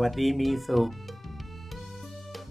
วัสดีมีสุข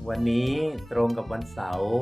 วันนี้ตรงกับวันเสาร์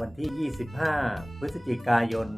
วันที่ 25 พฤศจิกายน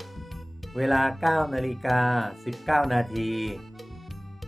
2566 เวลา 9 นาฬิกา 19 นาที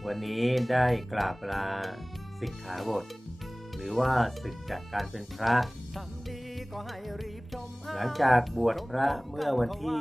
วันนี้ได้กราบลาสิกขาบท หรือว่าศึกจากการเป็นพระ หลังจากบวชพระเมื่อวันที่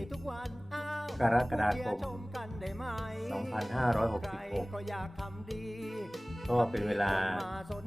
14 กรกฎาคม 2566 ก็เป็นเวลา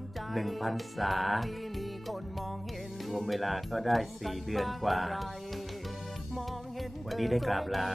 1พรรษารวมเวลาก็ได้ 4 เดือนกว่า วันนี้ได้กราบลา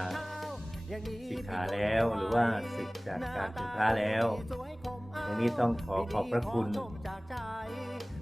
สิกขาแล้วหรือว่าศึกจากการเป็นพระแล้ววันนี้ต้องขอขอบพระคุณ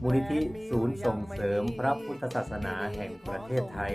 มูลนิธิศูนย์ส่งเสริมพระพุทธศาสนาแห่งประเทศไทย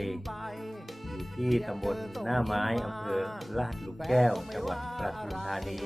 อยู่ที่ตำบลหน้าไม้อำเภอลาดหลุมแก้ว จังหวัดปทุมธานี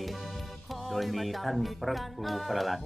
โดยมีท่านพระครูประหลัด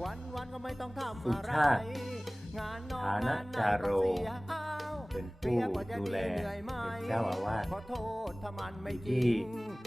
สุชาติฐานะจาโร เป็นผู้ดูแลเป็นเจ้าอาวาสอยู่ที่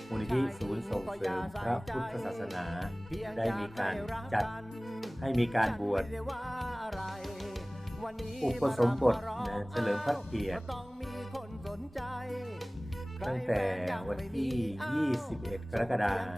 มูลนิธิศูนย์ส่งเสริมพระพุทธศาสนา ได้มีการจัดให้มีการบวชอุปสมบทนะเฉลิมพระเกียรติ ตั้งแต่วันที่ 21 กรกฎาคม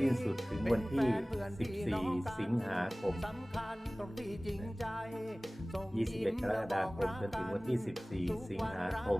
สิ้นสุดถึงวันที่ 14 สิงหาคม 21 กรกฎาคมจนถึงวันที่ 14 สิงหาคม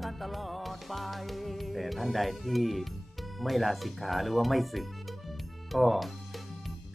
แต่ท่านใดที่ไม่ลาสิกขาหรือว่าไม่ศึก ก็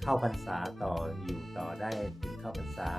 เข้าพรรษาต่ออยู่ต่อได้ถึงเข้าพรรษา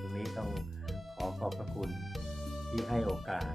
ตรงนี้ต้องขอขอบพระคุณที่ให้โอกาส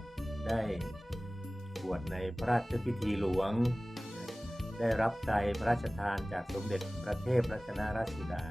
ได้ บวชในพระราชพิธีหลวง ได้รับใจพระราชทานจากสมเด็จพระเทพรัตนราชสุดา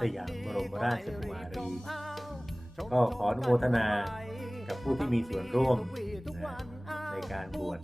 สยามบรมราชกุมารี ก็ขออนุโมทนากับผู้ที่มีส่วนร่วมในการบวช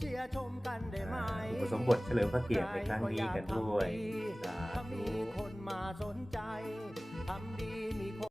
อุปสมบทเฉลิมพระเกียรติในครั้งนี้กันด้วยสาธุ